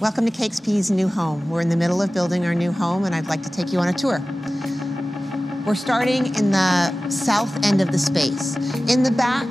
Welcome to KEXP's new home. We're in the middle of building our new home, and I'd like to take you on a tour. We're starting in the south end of the space. In the back,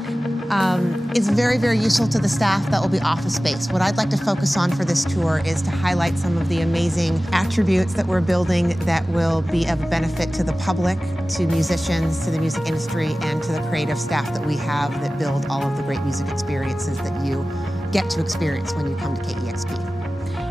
um, it's very, very useful to the staff that will be office space. What I'd like to focus on for this tour is to highlight some of the amazing attributes that we're building that will be of benefit to the public, to musicians, to the music industry, and to the creative staff that we have that build all of the great music experiences that you get to experience when you come to KEXP.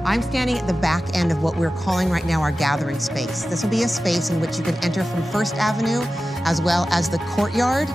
I'm standing at the back end of what we're calling right now our gathering space. This will be a space in which you can enter from First Avenue as well as the courtyard.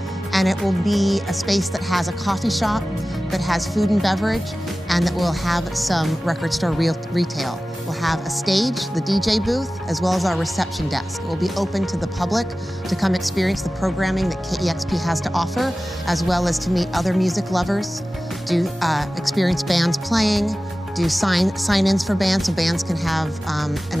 And it will be a space that has a coffee shop, that has food and beverage, and that will have some record store retail. We'll have a stage, the DJ booth, as well as our reception desk. It will be open to the public to come experience the programming that KEXP has to offer, as well as to meet other music lovers, do uh, experience bands playing, do sign, sign-ins for bands so bands can have um, an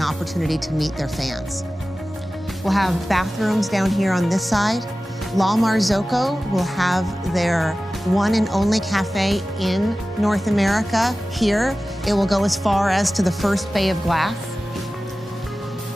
opportunity to meet their fans. We'll have bathrooms down here on this side. La Marzocco will have their one and only cafe in North America here. It will go as far as to the first bay of glass.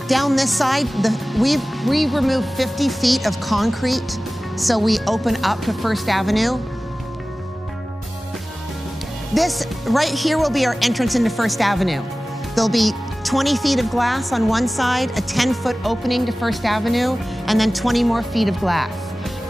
Down this side, the, we we removed 50 feet of concrete, so we open up to First Avenue this right here will be our entrance into First Avenue. There'll be 20 feet of glass on one side, a 10 foot opening to First Avenue, and then 20 more feet of glass.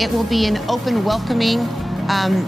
It will be an open, welcoming, um,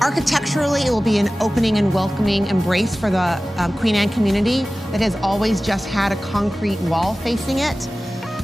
architecturally, it will be an opening and welcoming embrace for the um, Queen Anne community that has always just had a concrete wall facing it.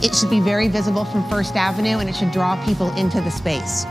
It should be very visible from First Avenue and it should draw people into the space.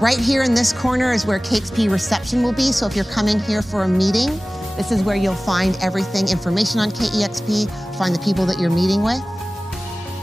Right here in this corner is where KEXP reception will be. So if you're coming here for a meeting, this is where you'll find everything, information on KEXP, find the people that you're meeting with.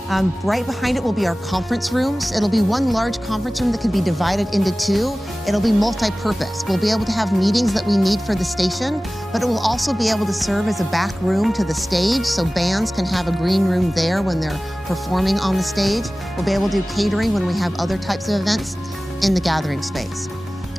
Um, right behind it will be our conference rooms. It'll be one large conference room that can be divided into two. It'll be multi-purpose. We'll be able to have meetings that we need for the station, but it will also be able to serve as a back room to the stage, so bands can have a green room there when they're performing on the stage. We'll be able to do catering when we have other types of events in the gathering space.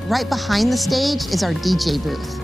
Right behind the stage is our DJ booth.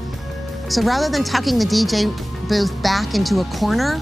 So rather than tucking the DJ booth back into a corner,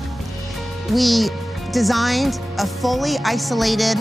we designed a fully isolated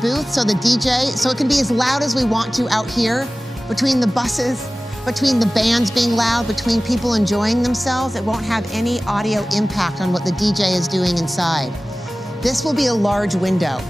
booth so the DJ, so it can be as loud as we want to out here between the buses, between the bands being loud, between people enjoying themselves. It won't have any audio impact on what the DJ is doing inside. This will be a large window.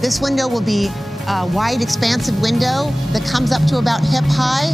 This window will be a wide, expansive window that comes up to about hip high.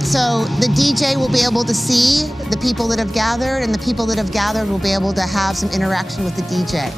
So the DJ will be able to see the people that have gathered, and the people that have gathered will be able to have some interaction with the DJ.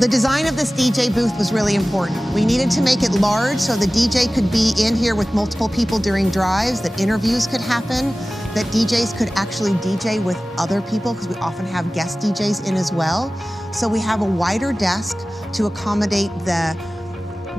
The design of this DJ booth was really important. We needed to make it large so the DJ could be in here with multiple people during drives, that interviews could happen, that DJs could actually DJ with other people because we often have guest DJs in as well. So we have a wider desk to accommodate the,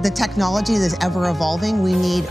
the technology that's ever evolving. We need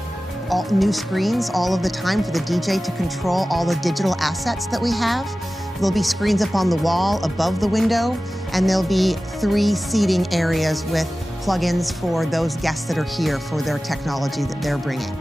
all, new screens all of the time for the DJ to control all the digital assets that we have. There'll be screens up on the wall above the window, and there'll be three seating areas with plugins for those guests that are here for their technology that they're bringing.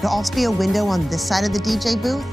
There'll also be a window on this side of the DJ booth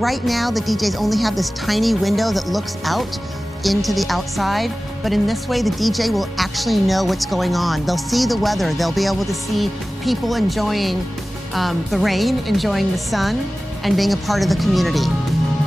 Right now, the DJs only have this tiny window that looks out into the outside, but in this way, the DJ will actually know what's going on. They'll see the weather, they'll be able to see people enjoying um, the rain, enjoying the sun, and being a part of the community.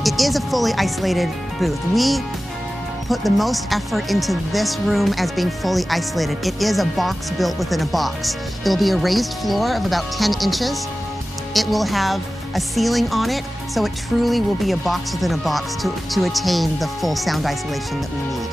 It is a fully isolated booth. We put the most effort into this room as being fully isolated. It is a box built within a box. It will be a raised floor of about 10 inches. It will have a ceiling on it, so it truly will be a box within a box to, to attain the full sound isolation that we need.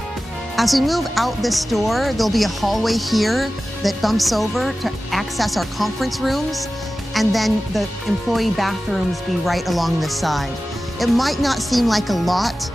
As we move out this door, there'll be a hallway here that bumps over to access our conference rooms, and then the employee bathrooms be right along this side. It might not seem like a lot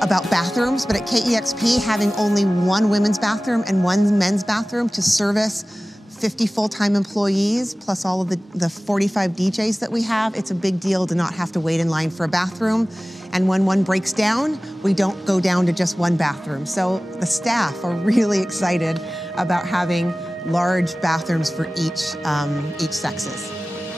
about bathrooms, but at KEXP, having only one women's bathroom and one men's bathroom to service 50 full-time employees plus all of the, the 45 DJs that we have, it's a big deal to not have to wait in line for a bathroom. And when one breaks down, we don't go down to just one bathroom. So the staff are really excited about having large bathrooms for each, um, each sexes.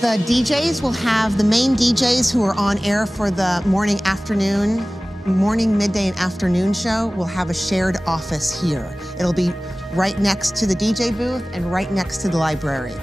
The DJs will have the main DJs who are on air for the morning, afternoon, morning, midday, and afternoon show will have a shared office here. It'll be right next to the DJ booth and right next to the library.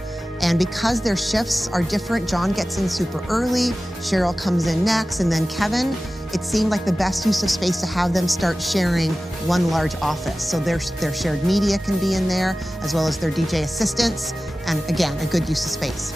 And because their shifts are different, John gets in super early, Cheryl comes in next, and then Kevin, it seemed like the best use of space to have them start sharing one large office. So their, their shared media can be in there, as well as their DJ assistants, and again, a good use of space.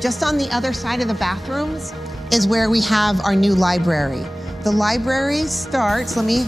Just on the other side of the bathrooms is where we have our new library. The library starts, let me,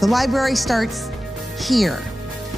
the library starts here.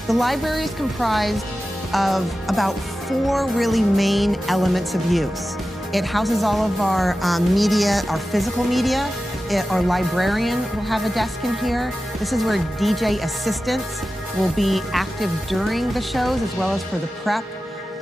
The library is comprised of about four really main elements of use. It houses all of our um, media, our physical media. It, our librarian will have a desk in here. This is where DJ assistants will be active during the shows as well as for the prep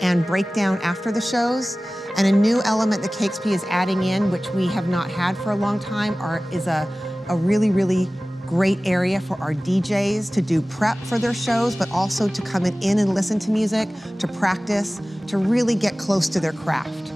and breakdown after the shows. And a new element that KEXP is adding in, which we have not had for a long time, are, is a, a really, really great area for our DJs to do prep for their shows, but also to come in and listen to music, to practice, to really get close to their craft.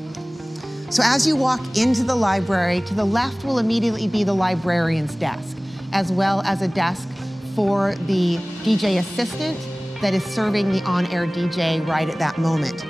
So as you walk into the library, to the left will immediately be the librarian's desk, as well as a desk for the DJ assistant that is serving the on-air DJ right at that moment.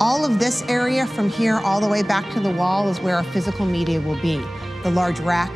All of this area from here all the way back to the wall is where our physical media will be. The large rack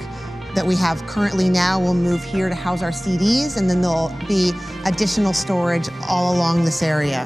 that we have currently now will move here to house our CDs and then there'll be additional storage all along this area.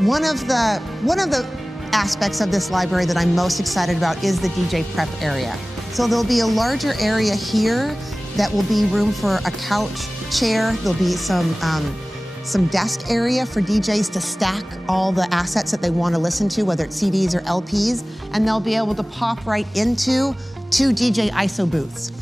One of the, one of the aspects of this library that I'm most excited about is the DJ prep area. So there'll be a larger area here that will be room for a couch, chair, there'll be some um, some desk area for DJs to stack all the assets that they want to listen to, whether it's CDs or LPs, and they'll be able to pop right into two DJ ISO booths.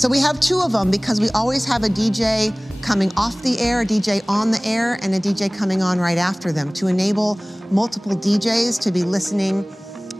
So we have two of them because we always have a DJ coming off the air, a DJ on the air, and a DJ coming on right after them to enable multiple DJs to be listening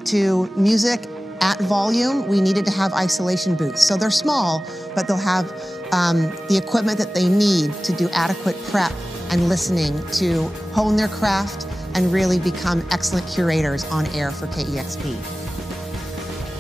to music at volume. We needed to have isolation booths. So they're small, but they'll have um, the equipment that they need to do adequate prep and listening to hone their craft and really become excellent curators on air for KEXP.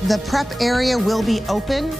The prep area will be open,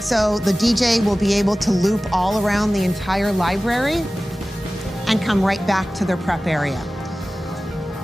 so the DJ will be able to loop all around the entire library and come right back to their prep area.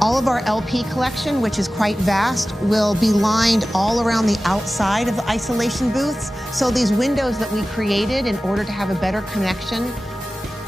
All of our LP collection, which is quite vast, will be lined all around the outside of the isolation booths. So these windows that we created in order to have a better connection,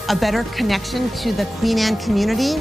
a better connection to the Queen Anne community,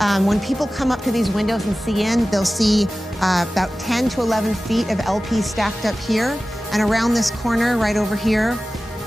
um, when people come up to these windows and see in, they'll see uh, about 10 to 11 feet of LP stacked up here. And around this corner, right over here,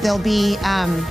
there'll be um,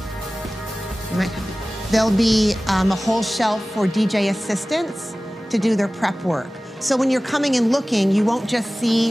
there'll be um, a whole shelf for DJ assistants to do their prep work. So when you're coming and looking, you won't just see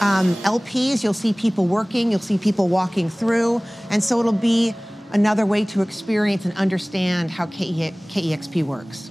um, LPs, you'll see people working, you'll see people walking through, and so it'll be another way to experience and understand how KEXP works.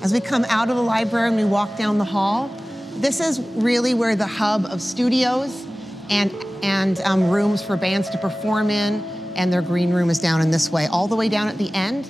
As we come out of the library and we walk down the hall, this is really where the hub of studios and, and um, rooms for bands to perform in, and their green room is down in this way. All the way down at the end,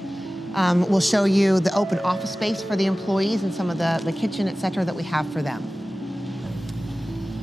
um, we'll show you the open office space for the employees and some of the, the kitchen, et cetera, that we have for them.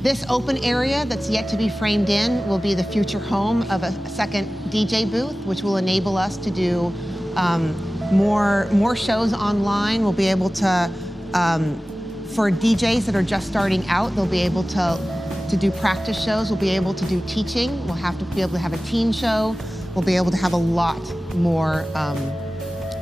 This open area that's yet to be framed in will be the future home of a second DJ booth, which will enable us to do um, more, more shows online. We'll be able to, um, for DJs that are just starting out, they'll be able to, to do practice shows. We'll be able to do teaching. We'll have to be able to have a teen show. We'll be able to have a lot more, um,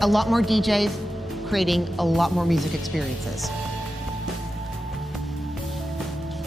a lot more DJs creating a lot more music experiences.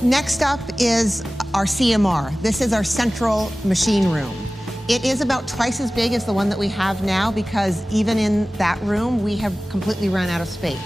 Next up is our CMR. This is our central machine room. It is about twice as big as the one that we have now because even in that room, we have completely run out of space.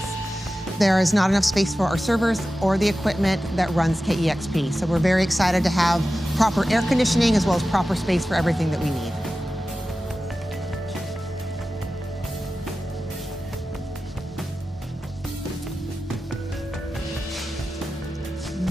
There is not enough space for our servers or the equipment that runs KEXP. So we're very excited to have proper air conditioning as well as proper space for everything that we need.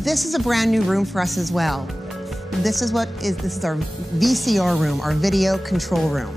This is a brand new room for us as well. This is what is, this is our VCR room, our video control room.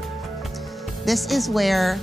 This is where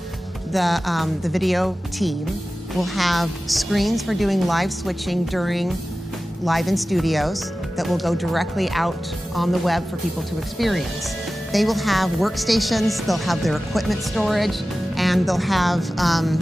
the, um, the video team We'll have screens for doing live switching during live in studios that will go directly out on the web for people to experience. They will have workstations, they'll have their equipment storage, and they'll have um,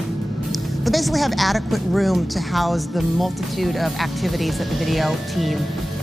they'll basically have adequate room to house the multitude of activities that the video team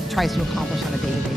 tries to accomplish on a -day basis.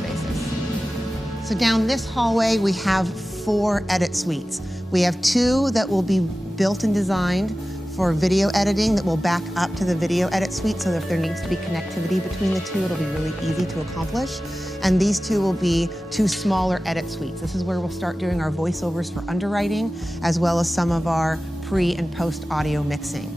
So down this hallway, we have four edit suites. We have two that will be built and designed for video editing that will back up to the video edit suite so if there needs to be connectivity between the two, it'll be really easy to accomplish. And these two will be two smaller edit suites. This is where we'll start doing our voiceovers for underwriting, as well as some of our pre and post audio mixing.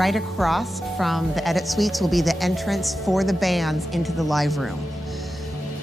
Right across from the edit suites will be the entrance for the bands into the live room.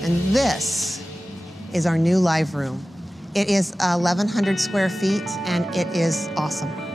And this is our new live room. It is uh, 1,100 square feet and it is awesome.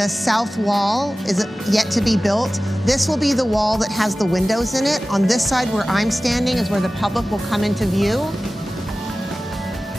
The south wall is yet to be built. This will be the wall that has the windows in it. On this side where I'm standing is where the public will come into view.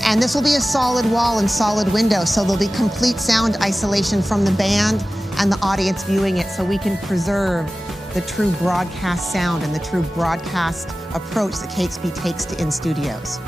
And this will be a solid wall and solid window, so there'll be complete sound isolation from the band and the audience viewing it so we can preserve the true broadcast sound and the true broadcast approach that KEXP takes to in studios.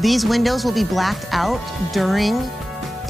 These windows will be blacked out during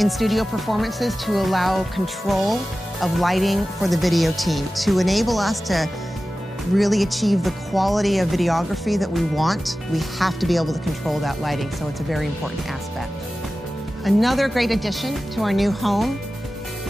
in studio performances to allow control of lighting for the video team to enable us to really achieve the quality of videography that we want, we have to be able to control that lighting, so it's a very important aspect. Another great addition to our new home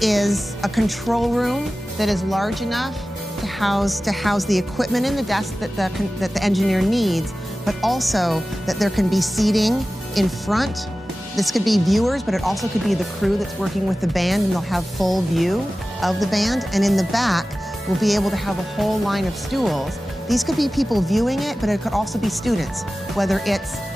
is a control room that is large enough to house, to house the equipment in the desk that the, that the engineer needs, but also that there can be seating in front this could be viewers, but it also could be the crew that's working with the band and they'll have full view of the band. And in the back, we'll be able to have a whole line of stools. These could be people viewing it, but it could also be students, whether it's,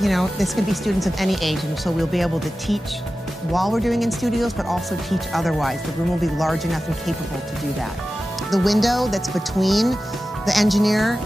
you know, this could be students of any age. And so we'll be able to teach while we're doing in studios, but also teach otherwise. The room will be large enough and capable to do that. The window that's between the engineer,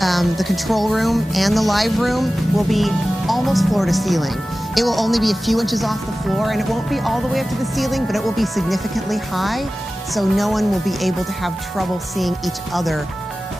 um, the control room, and the live room will be almost floor to ceiling. It will only be a few inches off the floor and it won't be all the way up to the ceiling, but it will be significantly high, so no one will be able to have trouble seeing each other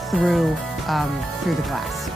through, um, through the glass.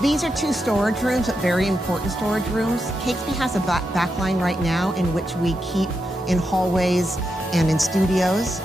These are two storage rooms, but very important storage rooms. KEXP has a back line right now in which we keep in hallways and in studios.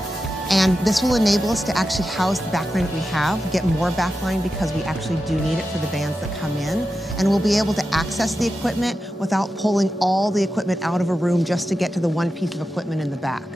And this will enable us to actually house the backline that we have, get more backline because we actually do need it for the bands that come in. And we'll be able to access the equipment without pulling all the equipment out of a room just to get to the one piece of equipment in the back.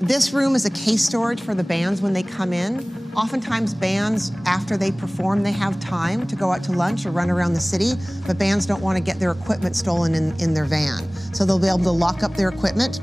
This room is a case storage for the bands when they come in. Oftentimes bands, after they perform, they have time to go out to lunch or run around the city, but bands don't want to get their equipment stolen in, in their van. So they'll be able to lock up their equipment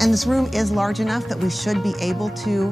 and this room is large enough that we should be able to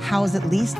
house at least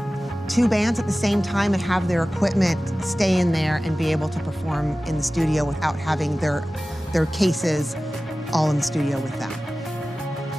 two bands at the same time and have their equipment stay in there and be able to perform in the studio without having their, their cases all in the studio with them.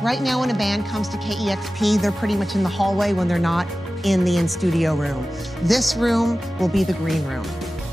Right now when a band comes to KEXP, they're pretty much in the hallway when they're not in the in-studio room. This room will be the green room.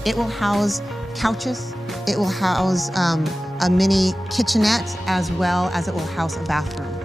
It will house couches, it will house um, a mini kitchenette as well as it will house a bathroom.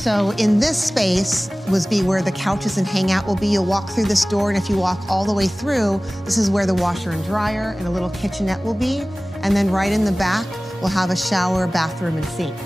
So in this space was be where the couches and hangout will be. You'll walk through this door and if you walk all the way through, this is where the washer and dryer and a little kitchenette will be. And then right in the back, we'll have a shower, bathroom, and sink.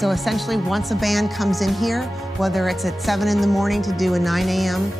So essentially, once a band comes in here, whether it's at 7 in the morning to do a 9 a.m.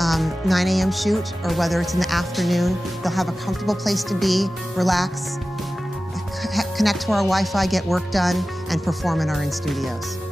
Um, 9 a.m. shoot, or whether it's in the afternoon, they'll have a comfortable place to be, relax, connect to our Wi-Fi, get work done, and perform in our in-studios.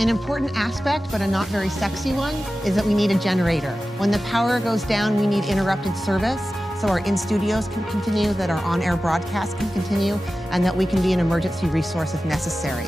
An important aspect, but a not very sexy one, is that we need a generator. When the power goes down, we need interrupted service so our in-studios can continue, that our on-air broadcast can continue, and that we can be an emergency resource if necessary.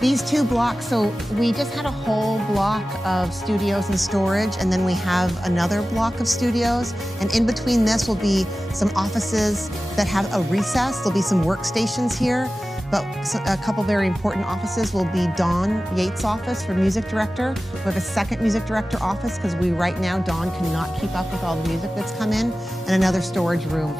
These two blocks, so we just had a whole block of studios and storage, and then we have another block of studios. And in between this will be some offices that have a recess. There'll be some workstations here. But a couple very important offices will be Don Yates' office for music director. We have a second music director office because we right now, Don cannot keep up with all the music that's come in, and another storage room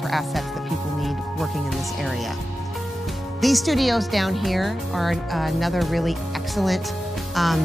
for assets that people need working in this area. These studios down here are uh, another really excellent um,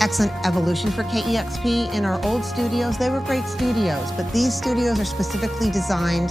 excellent evolution for KEXP. In our old studios, they were great studios, but these studios are specifically designed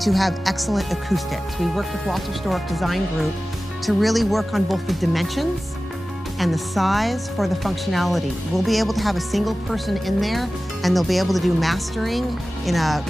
to have excellent acoustics. We worked with Walters-Storyk Design Group to really work on both the dimensions and the size for the functionality. We'll be able to have a single person in there and they'll be able to do mastering in a,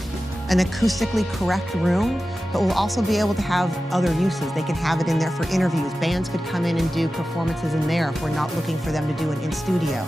an acoustically correct room, but we'll also be able to have other uses. They can have it in there for interviews. Bands could come in and do performances in there if we're not looking for them to do it in studio.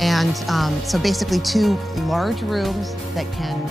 And um, so basically two large rooms that can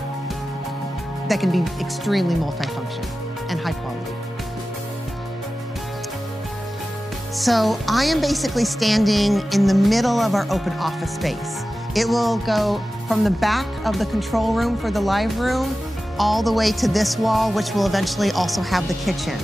that can be extremely multifunction and high quality. So I am basically standing in the middle of our open office space. It will go from the back of the control room for the live room all the way to this wall, which will eventually also have the kitchen.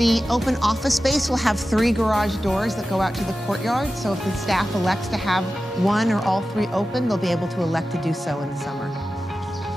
The open office space will have three garage doors that go out to the courtyard. So if the staff elects to have one or all three open, they'll be able to elect to do so in the summer.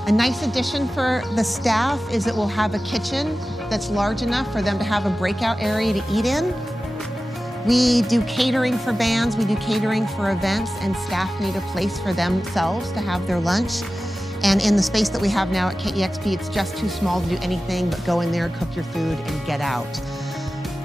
A nice addition for the staff is it will have a kitchen that's large enough for them to have a breakout area to eat in. We do catering for bands, we do catering for events, and staff need a place for themselves to have their lunch. And in the space that we have now at KEXP, it's just too small to do anything but go in there, cook your food, and get out.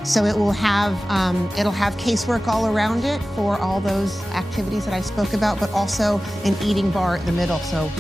So it will have, um, it'll have casework all around it for all those activities that I spoke about, but also an eating bar at the middle. So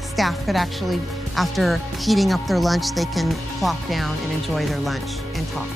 staff could actually, after heating up their lunch, they can plop down and enjoy their lunch and talk.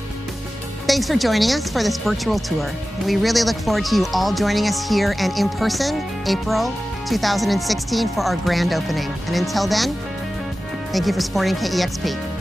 Thanks for joining us for this virtual tour. We really look forward to you all joining us here and in person, April 2016 for our grand opening. And until then, thank you for supporting KEXP.